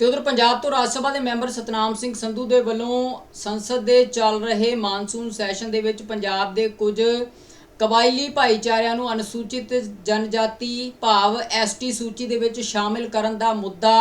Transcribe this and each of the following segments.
ਤੇ ਉਧਰ ਪੰਜਾਬ ਤੋਂ ਰਾਜ ਸਭਾ ਦੇ ਮੈਂਬਰ ਸਤਨਾਮ ਸਿੰਘ ਸੰਧੂ ਦੇ ਵੱਲੋਂ ਸੰਸਦ ਦੇ ਚੱਲ ਰਹੇ ਮਾਨਸੂਨ ਸੈਸ਼ਨ ਦੇ ਵਿੱਚ ਪੰਜਾਬ ਦੇ ਕੁਝ ਕਬਾਇਲੀ ਭਾਈਚਾਰਿਆਂ ਨੂੰ ਅਨੁਸੂਚਿਤ ਜਨਜਾਤੀ ਭਾਵ ਐਸਟੀ ਸੂਚੀ ਦੇ ਵਿੱਚ ਸ਼ਾਮਿਲ ਕਰਨ ਦਾ ਮੁੱਦਾ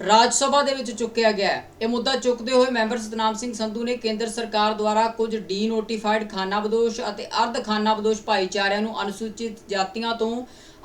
ਰਾਜ ਸਭਾ ਦੇ ਵਿੱਚ ਚੁੱਕਿਆ ਗਿਆ ਇਹ ਮੁੱਦਾ ਚੁੱਕਦੇ ਹੋਏ ਮੈਂਬਰ ਸਤਨਾਮ ਸਿੰਘ ਸੰਧੂ ਨੇ ਕੇਂਦਰ ਸਰਕਾਰ ਦੁਆਰਾ ਕੁਝ ਡੀ ਨੋਟੀਫਾਈਡ ਖਾਨਾਬਦੋਸ਼ ਅਤੇ ਅਰਧ ਖਾਨਾਬਦੋਸ਼ ਭਾਈਚਾਰਿਆਂ ਨੂੰ ਅਨੁਸੂਚਿਤ ਜਾਤੀਆਂ ਤੋਂ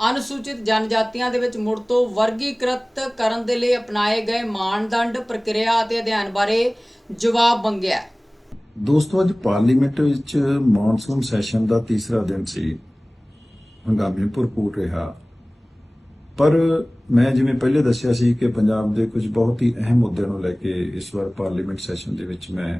ਅਨੁਸੂਚਿਤ ਜਨਜਾਤੀਆਂ ਦੇ ਵਿੱਚ ਮੁੜ ਤੋਂ ਵਰਗੀਕ੍ਰਿਤ ਕਰਨ ਦੇ ਲਈ ਅਪਣਾਏ ਗਏ ਮਾਨਦੰਡ ਪ੍ਰਕਿਰਿਆ ਅਤੇ ਅਧਿਐਨ ਬਾਰੇ ਜਵਾਬ ਮੰਗਿਆ ਦੋਸਤੋ, ਅੱਜ ਪਾਰਲੀਮੈਂਟ ਵਿੱਚ ਮੌਨਸੂਨ ਸੈਸ਼ਨ ਦਾ ਤੀਸਰਾ ਦਿਨ ਸੀ। ਹੰਗਾਮੇ ਭਰਪੂਰ ਰਿਹਾ। ਪਰ ਮੈਂ ਜਿਵੇਂ ਪਹਿਲੇ ਦੱਸਿਆ ਸੀ ਕਿ ਪੰਜਾਬ ਦੇ ਕੁਝ ਬਹੁਤ ਹੀ ਅਹਿਮ ਮੁੱਦਿਆਂ ਨੂੰ ਲੈ ਕੇ ਇਸ ਵਾਰ ਪਾਰਲੀਮੈਂਟ ਸੈਸ਼ਨ ਦੇ ਵਿੱਚ ਮੈਂ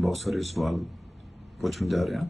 ਬਹੁਤ ਸਾਰੇ ਸਵਾਲ ਪੁੱਛਣ ਜਾ ਰਿਹਾ।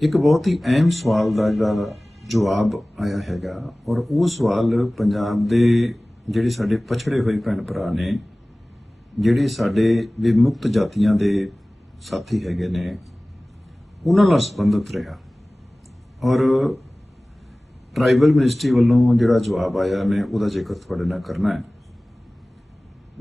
ਇੱਕ ਬਹੁਤ ਹੀ ਅਹਿਮ ਸਵਾਲ ਦਾ ਜਿਹੜਾ ਜਵਾਬ ਆਇਆ ਹੈਗਾ ਔਰ ਉਹ ਸਵਾਲ ਪੰਜਾਬ ਦੇ ਜਿਹੜੇ ਸਾਡੇ ਪਛੜੇ ਹੋਏ ਭੈਣ ਭਰਾ ਨੇ, ਜਿਹੜੇ ਸਾਡੇ ਵਿਮੁਕਤ ਜਾਤੀਆਂ ਦੇ ਸਾਥੀ ਹੈਗੇ ਨੇ, ਉਹਨਾਂ ਨਾਲ ਸੰਬੰਧਿਤ ਰਿਹਾ। ਔਰ ਟ੍ਰਾਈਬਲ ਮਿਨਿਸਟਰੀ ਵੱਲੋਂ ਜਿਹੜਾ ਜਵਾਬ ਆਇਆ ਮੈਂ ਉਹਦਾ ਜ਼ਿਕਰ ਤੁਹਾਡੇ ਨਾਲ ਕਰਨਾ ਹੈ।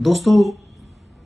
ਦੋਸਤੋ,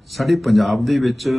ਸਾਡੇ ਪੰਜਾਬ ਦੇ ਵਿੱਚ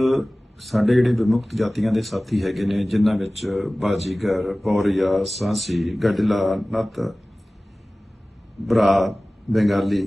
ਸਾਡੇ ਜਿਹੜੇ ਵਿਮੁਕਤ ਜਾਤੀਆਂ ਦੇ ਸਾਥੀ ਹੈਗੇ ਨੇ, ਜਿਨ੍ਹਾਂ ਵਿੱਚ ਬਾਜੀਗਰ, ਪੌਰੀਆ, ਸਾਂਸੀ, ਗਡਲਾ, ਨੱਤ, ਬਰਾ, ਬੰਗਾਲੀ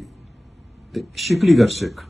ਤੇ ਸ਼ਿਕਲੀਗਰ ਸਿੱਖ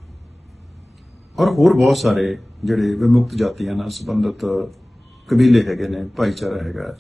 ਔਰ ਹੋਰ ਬਹੁਤ ਸਾਰੇ ਜਿਹੜੇ ਵਿਮੁਕਤ ਜਾਤੀਆਂ ਨਾਲ ਸੰਬੰਧਿਤ ਕਬੀਲੇ ਹੈਗੇ ਨੇ, ਭਾਈਚਾਰਾ ਹੈਗਾ।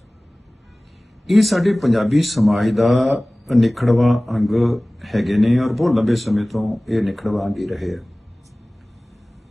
ਇਹ ਸਾਡੇ ਪੰਜਾਬੀ ਸਮਾਜ ਦਾ ਨਿਖੜਵਾ ਅੰਗ ਹੈਗੇ ਨੇ ਔਰ ਬਹੁਤ ਲੰਬੇ ਸਮੇਂ ਤੋਂ ਇਹ ਨਿਖੜਵਾ ਅੰਗ ਹੀ ਰਹੇ ਆ।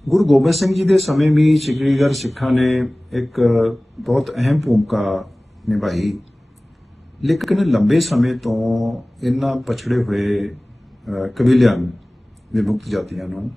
ਗੁਰੂ ਗੋਬਿੰਦ ਸਿੰਘ ਜੀ ਦੇ ਸਮੇਂ ਵੀ ਸਿਕਰੀਗਰ ਸਿੱਖਾਂ ਨੇ ਇੱਕ ਬਹੁਤ ਅਹਿਮ ਭੂਮਿਕਾ ਨਿਭਾਈ। ਲੇਕਿਨ ਲੰਬੇ ਸਮੇਂ ਤੋਂ ਇਹਨਾਂ ਪਛੜੇ ਹੋਏ ਕਬੀਲਿਆਂ ਨੂੰ ਵਿਮੁਕਤ ਜਾਤੀਆਂ ਨੂੰ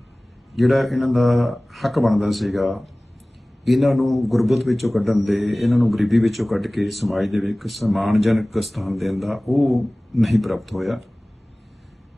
ਜਿਹੜਾ ਇਹਨਾਂ ਦਾ ਹੱਕ ਬਣਦਾ ਸੀਗਾ ਇਹਨਾਂ ਨੂੰ ਗੁਰਬਤ ਵਿੱਚੋਂ ਕੱਢਣ ਦੇ, ਇਹਨਾਂ ਨੂੰ ਗਰੀਬੀ ਵਿੱਚੋਂ ਕੱਢ ਕੇ ਸਮਾਜ ਦੇ ਵਿੱਚ ਇੱਕ ਸਨਮਾਨਜਨਕ ਸਥਾਨ ਦੇਣ ਦਾ ਉਹ ਨਹੀਂ ਪ੍ਰਾਪਤ ਹੋਇਆ।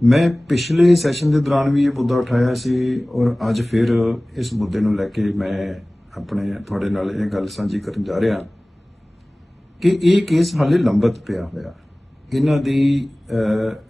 ਮੈਂ ਪਿਛਲੇ ਸੈਸ਼ਨ ਦੇ ਦੌਰਾਨ ਵੀ ਇਹ ਮੁੱਦਾ ਉਠਾਇਆ ਸੀ ਔਰ ਅੱਜ ਫਿਰ ਇਸ ਮੁੱਦੇ ਨੂੰ ਲੈ ਕੇ ਮੈਂ ਆਪਣੇ, ਤੁਹਾਡੇ ਨਾਲ ਇਹ ਗੱਲ ਸਾਂਝੀ ਕਰਨ ਜਾ ਰਿਹਾ ਕਿ ਇਹ ਕੇਸ ਹਾਲੇ ਲੰਬਤ ਪਿਆ ਹੋਇਆ। ਇਹਨਾਂ ਦੀ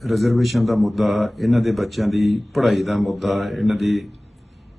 ਰਿਜ਼ਰਵੇਸ਼ਨ ਦਾ ਮੁੱਦਾ, ਇਹਨਾਂ ਦੇ ਬੱਚਿਆਂ ਦੀ ਪੜ੍ਹਾਈ ਦਾ ਮੁੱਦਾ, ਇਹਨਾਂ ਦੀ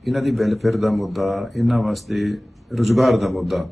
ਇਹਨਾਂ ਦੀ ਵੈਲਫੇਅਰ ਦਾ ਮੁੱਦਾ, ਇਹਨਾਂ ਵਾਸਤੇ ਰੁਜ਼ਗਾਰ ਦਾ ਮੁੱਦਾ।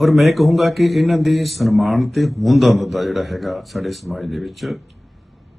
ਔਰ ਮੈਂ ਕਹੂੰਗਾ ਕਿ ਇਹਨਾਂ ਦੇ ਸਨਮਾਨ ਤੇ ਹੋਣ ਦਾ ਮੁੱਦਾ ਜਿਹੜਾ ਹੈਗਾ ਸਾਡੇ ਸਮਾਜ ਦੇ ਵਿੱਚ,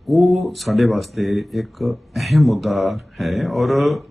ਉਹ ਸਾਡੇ ਵਾਸਤੇ ਇੱਕ ਅਹਿਮ ਮੁੱਦਾ ਹੈ। ਔਰ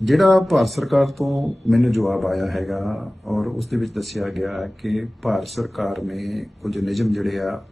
ਜਿਹੜਾ ਭਾਰਤ ਸਰਕਾਰ ਤੋਂ ਮੈਨੂੰ ਜਵਾਬ ਆਇਆ ਹੈਗਾ, ਔਰ ਉਸ ਦੇ ਵਿੱਚ ਦੱਸਿਆ ਗਿਆ ਕਿ ਭਾਰਤ ਸਰਕਾਰ ਨੇ ਕੁਝ ਨਿਯਮ ਜਿਹੜੇ ਆ,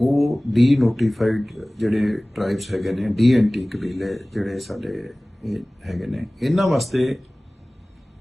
ਉਹ ਡੀ ਨੋਟੀਫਾਈਡ ਜਿਹੜੇ ਟ੍ਰਾਈਬਸ ਹੈਗੇ ਨੇ ਡੀਐਨਟੀ ਕਬੀਲੇ ਜਿਹੜੇ ਸਾਡੇ ਇਹ ਹੈਗੇ ਨੇ, ਇਹਨਾਂ ਵਾਸਤੇ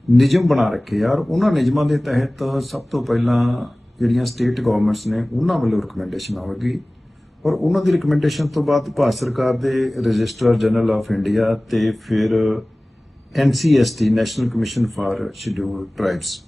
ਨਿਯਮ ਬਣਾ ਰੱਖੇ ਯਾਰ। ਉਹਨਾਂ ਨਿਯਮਾਂ ਦੇ ਤਹਿਤ ਸਭ ਤੋਂ ਪਹਿਲਾਂ ਜਿਹੜੀਆਂ ਸਟੇਟ ਗਵਰਨਮੈਂਟਸ ਨੇ, ਉਹਨਾਂ ਵੱਲੋਂ ਰეკਮੈਂਡੇਸ਼ਨ ਆਵੇਗੀ ਔਰ ਉਹਨਾਂ ਦੀ ਰეკਮੈਂਡੇਸ਼ਨ ਤੋਂ ਬਾਅਦ ਭਾਰਤ ਸਰਕਾਰ ਦੇ ਰਜਿਸਟਰ ਜਨਰਲ ਆਫ ਇੰਡੀਆ ਤੇ ਫਿਰ NCST national commission for scheduled tribes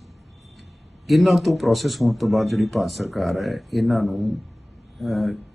ਇਹਨਾਂ ਤੋਂ ਪ੍ਰੋਸੈਸ ਹੋਣ ਤੋਂ ਬਾਅਦ ਜਿਹੜੀ ਭਾਰਤ ਸਰਕਾਰ ਹੈ, ਇਹਨਾਂ ਨੂੰ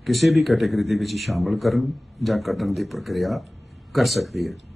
ਕਿਸੇ ਵੀ ਕੈਟਾਗਰੀ ਦੇ ਵਿੱਚ ਸ਼ਾਮਲ ਕਰਨ ਜਾਂ ਕੱਢਣ ਦੀ ਪ੍ਰਕਿਰਿਆ ਕਰ ਸਕਦੀ ਹੈ।